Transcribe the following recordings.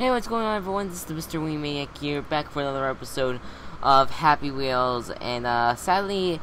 Hey, what's going on, everyone? This is the Mr. Wii Maniac here, back for another episode of Happy Wheels, and uh, sadly,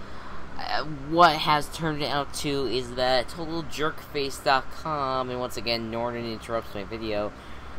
uh, what has turned out to is that TotalJerkface.com, and once again, Norton interrupts my video.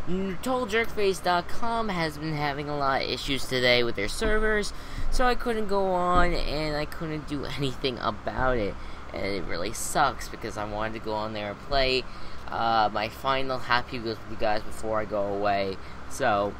TotalJerkface.com has been having a lot of issues today with their servers, so I couldn't go on and I couldn't do anything about it. And it really sucks because I wanted to go on there and play uh, my final Happy with you guys before I go away. So,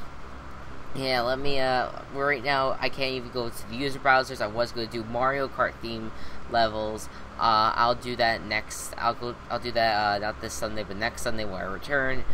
yeah, let me, uh, right now, I can't even go to the user browsers. I was going to do Mario Kart theme levels. Uh, I'll do that next, I'll go, I'll do that, uh, not this Sunday, but next Sunday when I return.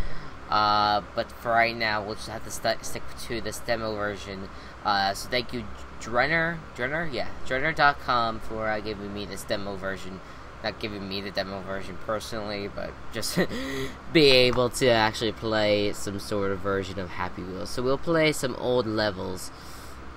Uh, but for right now, we'll just have to st stick to this demo version. Uh, so thank you, Drenner, Drenner, yeah, Drenner.com for uh, giving me this demo version not giving me the demo version personally, but just be able to actually play some sort of version of Happy Wheels. So we'll play some old levels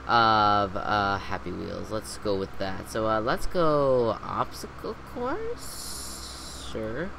of uh, Happy Wheels. Let's go with that. So uh, let's go obstacle course. Sure.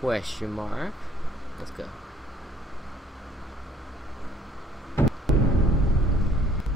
Question mark. Let's go.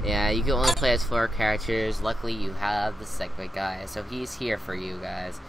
Yeah, you can only play as four characters. Luckily, you have the Segway guy, so he's here for you guys.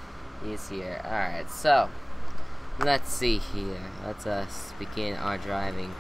He's here. Alright, so, let's see here. Let's uh, begin our driving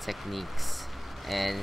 techniques. And,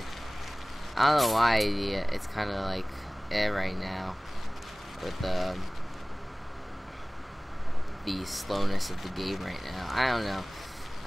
I don't know why it's kind of like eh right now with the, the slowness of the game right now. I don't know.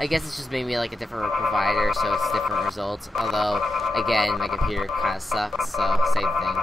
I guess it's just maybe like a different provider, so it's different results. Although, again, my computer kind of sucks, so same thing.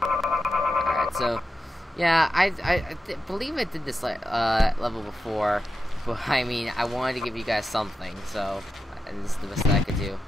Alright, so, yeah, I, I, I believe I did this uh, level before, but I mean, I wanted to give you guys something, so, and this is the best that I could do.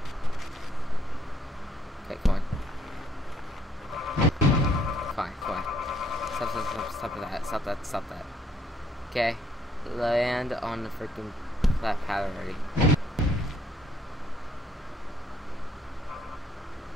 Okay, come on. Fine, come on. Stop, stop, stop, stop that, stop that, stop that. Okay, land on the freaking that pad already.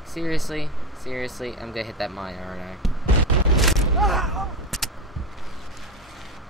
Seriously? Seriously? I'm gonna hit that mine, aren't I?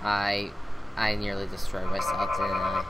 I... I nearly destroyed myself, didn't I?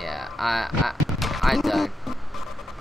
Yeah, I... I... I'm done.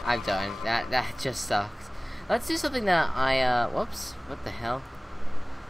I'm done. That, that just sucks. Let's do something that I, uh... Whoops. What the hell?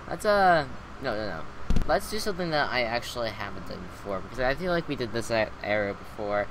Let's, uh, no, no, no. Let's do something that I actually haven't done before, because I feel like we did this area before,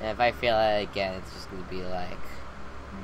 and if I fail it again, it's just gonna be like,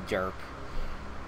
derp.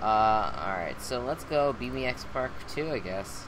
Uh, alright, so let's go BMX Park 2, I guess.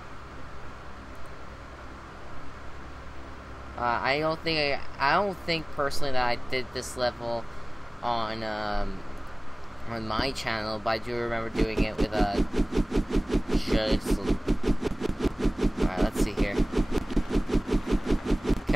Uh, I don't think I, I don't think personally that I did this level on, um, on my channel, but I do remember doing it with, uh, just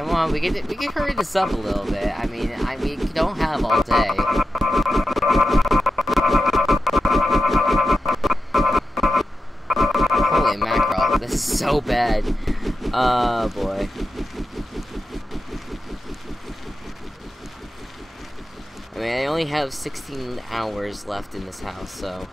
Come on, we can we can hurry this up a little bit. I mean, I we don't have all day. Holy mackerel, this is so bad. Oh boy. I mean, I only have 16 hours left in this house, so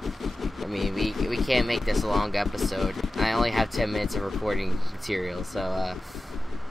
I mean, we we can't make this a long episode. I only have 10 minutes of recording material, so uh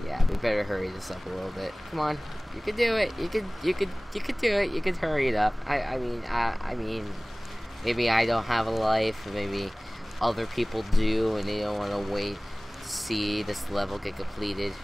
yeah, we better hurry this up a little bit. Come on, you could do it. You could, you could, you could do it. You could hurry it up. I, I mean, I, I mean, maybe I don't have a life. Maybe other people do, and they don't want to wait to see this level get completed.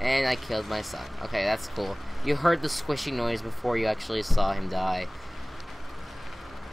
And I killed my son. Okay, that's cool. You heard the squishing noise before you actually saw him die.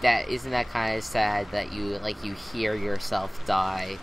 That isn't that kind of sad that you like you hear yourself die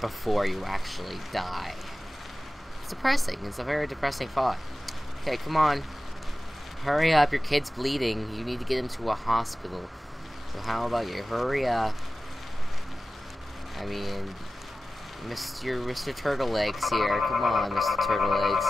before you actually die. It's depressing. It's a very depressing thought. Okay, come on. Hurry up, your kid's bleeding. You need to get him to a hospital. So how about you hurry up? I mean, Mr. Mr. Turtle Legs here. Come on, Mr. Turtle Legs.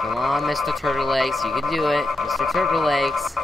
Come on, Mr. Turtle Legs. You can do it, Mr. Turtle Legs.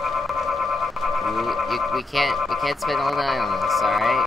You, you, we can't we can't spend all night on this, all right?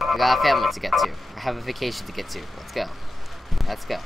I got a family to get to. I have a vacation to get to. Let's go. Let's go.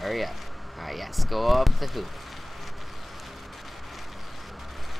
Hurry up. Alright, yes, go up the hoop.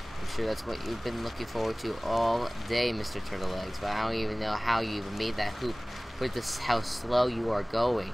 I'm sure that's what you've been looking forward to all day, Mr. Turtle Legs, but I don't even know how you even made that hoop with this how slow you are going.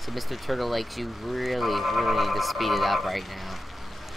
So, Mr. Turtle Legs, you really, really need to speed it up right now.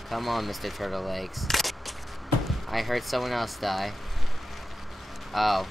Come on, Mr. Turtle Legs. I heard someone else die. Oh.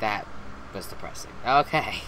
That was depressing. Okay.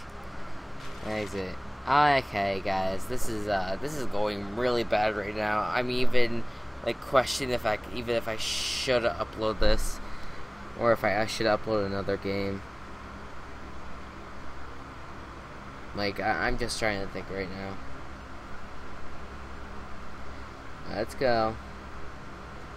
Exit. Okay, guys, this is uh, this is going really bad right now. I'm even like questioning if I even if I should upload this or if I, I should upload another game. Like I, I'm just trying to think right now. Let's go.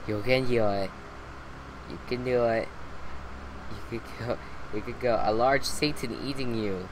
You can do it. You can do it. You could go. You could go. A large Satan eating you.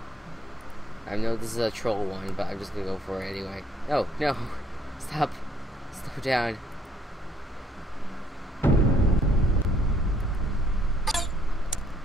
I know this is a troll one, but I'm just gonna go for it anyway. No, no. Stop. Slow down.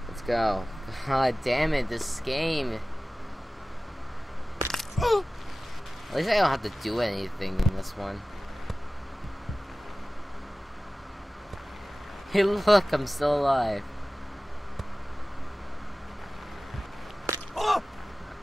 Let's go. God ah, damn it, this game. At least I don't have to do anything in this one. Hey look, I'm still alive.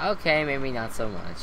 Okay, maybe not so much.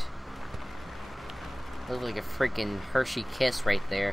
Looks like a freaking Hershey kiss right there.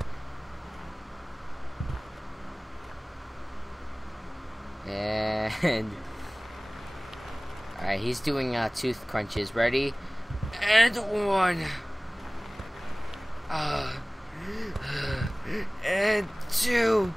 And... Alright, he's doing uh, tooth crunches. Ready? And one. Uh, and two.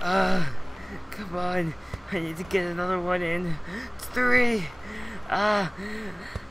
Uh, come on. I need to get another one in. Three. Uh,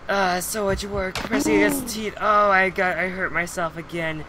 uh, so much work pressing against the teeth. Oh, I got, I hurt myself again.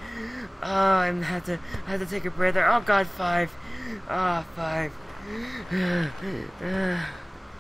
Oh, I had to, I had to take a breather. Oh God, five. Ah, oh, five.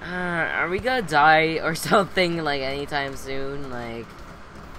Uh, are we gonna die or something like anytime soon? Like,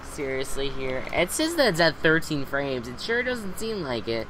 seriously here? It says that it's at 13 frames. It sure doesn't seem like it.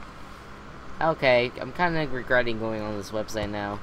Okay, I'm kind of regretting going on this website now.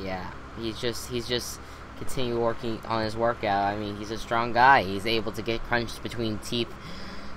Yeah, he's just, he's just continue working on his workout. I mean, he's a strong guy. He's able to get crunched between teeth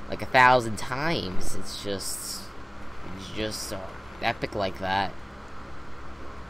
like a thousand times. It's just, it's just so epic like that.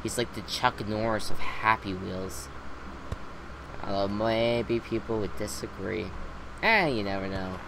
He's like the Chuck Norris of Happy Wheels. Although maybe people would disagree. Eh, you never know.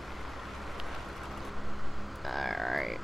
Alright.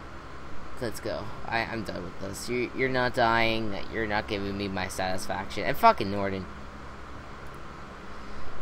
Let's go. I, I'm done with this. You, you're not dying. You're not giving me my satisfaction. And fucking Norton.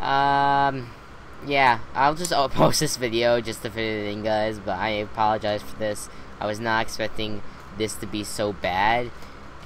Um, yeah, I'll just post this video just to fit it in, guys, but I apologize for this. I was not expecting this to be so bad,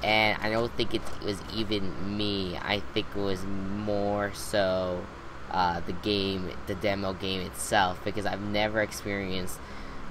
and I don't think it was even me. I think it was more so uh, the game, the demo game itself, because I've never experienced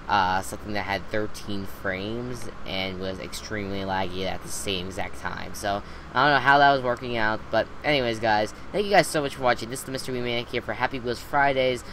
uh, something that had 13 frames and was extremely laggy at the same exact time. So, I don't know how that was working out, but anyways, guys, thank you guys so much for watching. This is the Mr. Wii Maniac here for Happy Wheels Fridays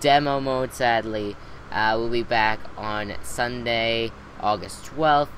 demo mode, sadly. Uh, we'll be back on Sunday, August 12th,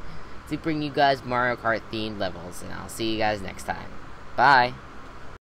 to bring you guys Mario Kart themed levels, and I'll see you guys next time. Bye!